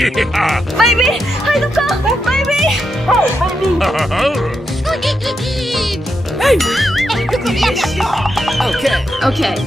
Baby! Halika ka! Baby! Oh, baby! Hey! okay. Okay.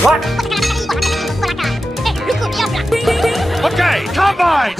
What? Okay, combine!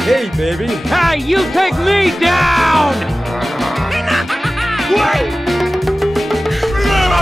Hey, baby. Hey, you take me down! Hey, baby.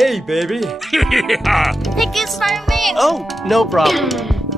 Hey, baby. Thank you, Spider-Man! Oh, no problem.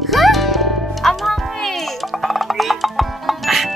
Huh? I'm hungry.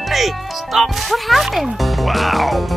Hey, stop! What happened? Wow!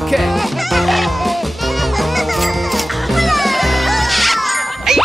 Okay.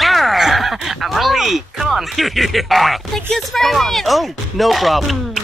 Ah. I'm hungry. Come on. Thank you, Spider-Man! Oh, no problem.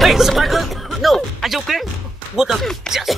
Hey, Spider! No, are you okay? What the? Just...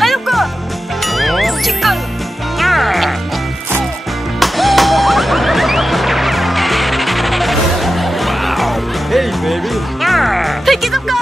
Halika ka! Chicken! Hey, baby. Pick it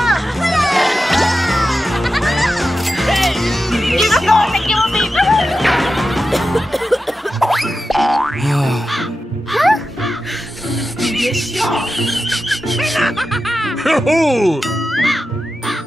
Ah! ah,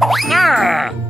ah. ah!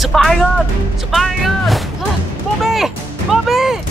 Sapayag! Sapayag! Bobby! Bobby!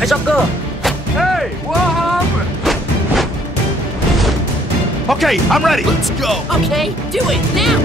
Hey, Shaka! Hey, what happened? Okay, I'm ready. Let's go. Okay, do it now.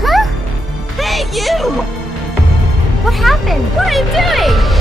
Huh? Hey, you! What happened? What are you doing?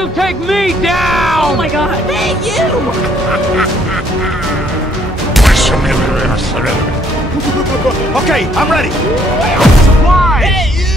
you take me down! Oh my god! Hey, you! okay, I'm ready! Supplies! Hey, you!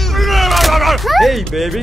Hey, baby!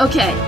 Okay,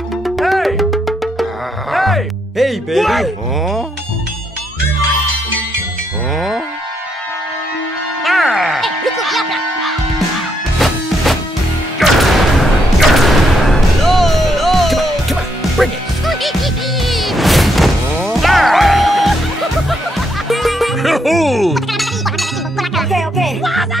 ok, ok. Guarda!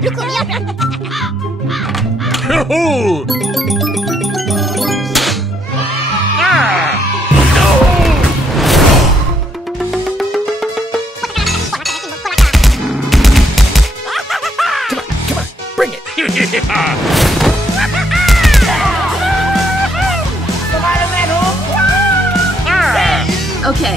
Me comi.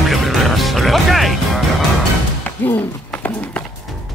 Okay.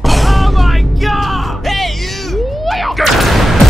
Oh my god! Hey, you!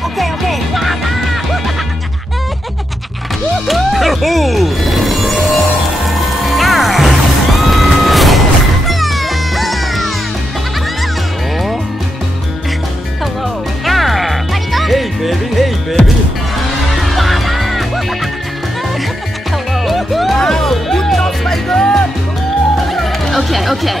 Okay,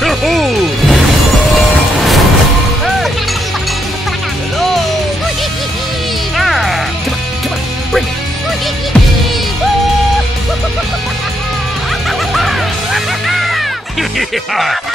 okay. Come on, bring it! Come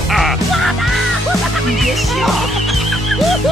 爸爸，你别笑。呜呼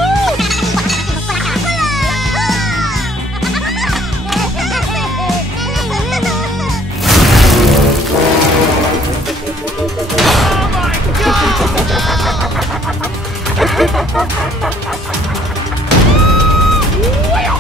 ！Oh my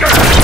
god!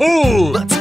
Yahoo!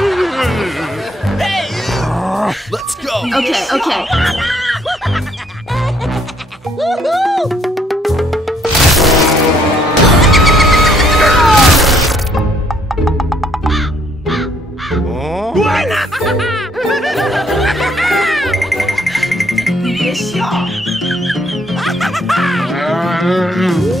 Mm-hmm.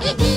Kiki.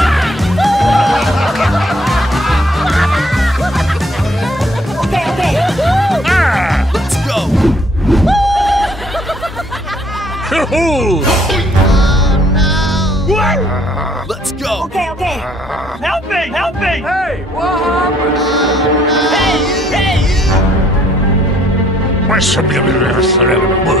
Наша библиотека.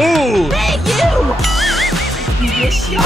Ooh! Hey, oh, you!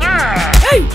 Oh, hey!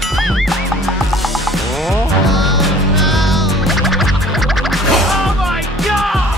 Oh my god!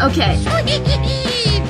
okay.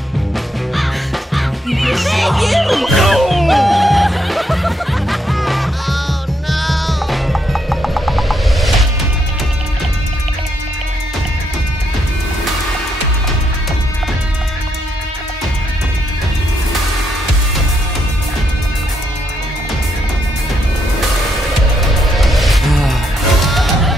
Hey, you!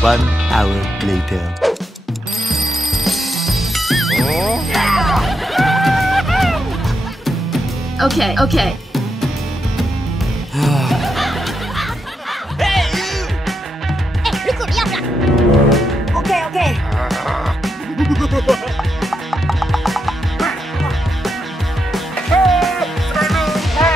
One hour later. Okay, okay. Okay, okay.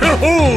What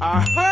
Aha!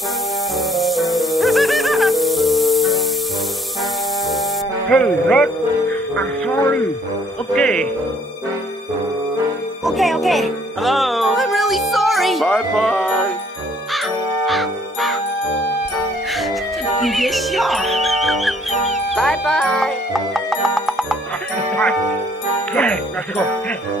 Okay, let's go.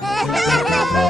Hey.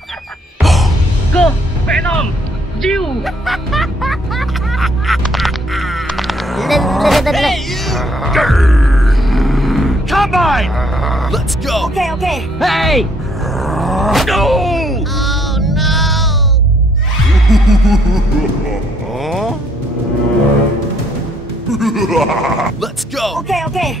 Let's go. Okay, okay.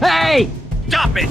Hey! Stop it.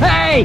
Hey!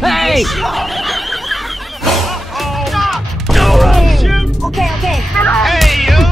Hey! Don't shoot. Okay, okay. Hey, you.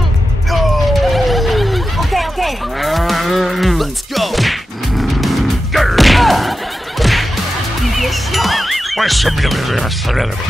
Okay, okay. Let's go.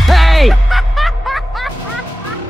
Hey!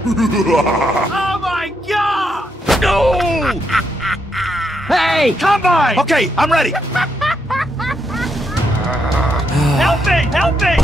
Oh my God. No. Hey! Combine. Okay, I'm ready. Help me! Help me!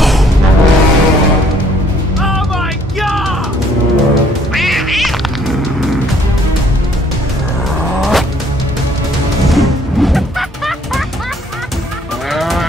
Oh my God!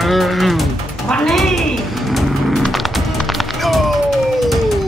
Honey!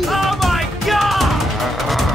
Oh my God!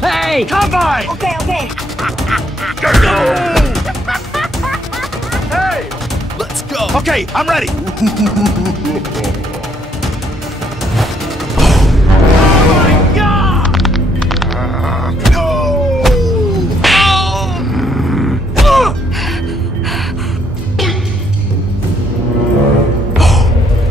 Hey! Combine! Okay, okay. Hey, let's go. Okay, I'm ready.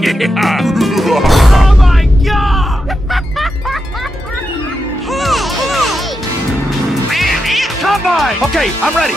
oh my god! Hey, come Combine! Okay, I'm ready.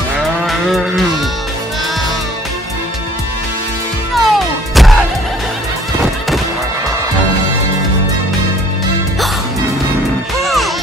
No!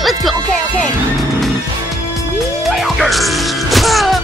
Let's go. Okay, okay. Ah.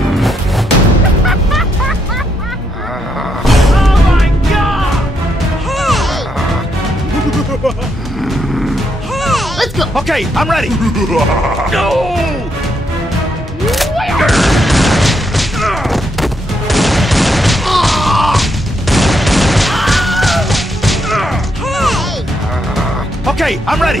Okay, I'm ready.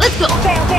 Let's go.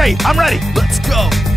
Okay, I'm ready. Let's go.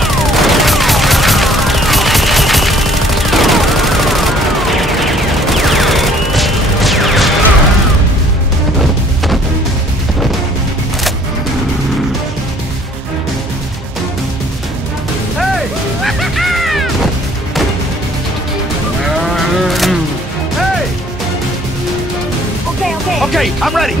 Okay, I'm ready!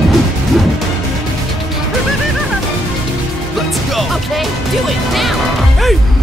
Let's go! Okay, do it now! Hey!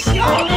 Stop!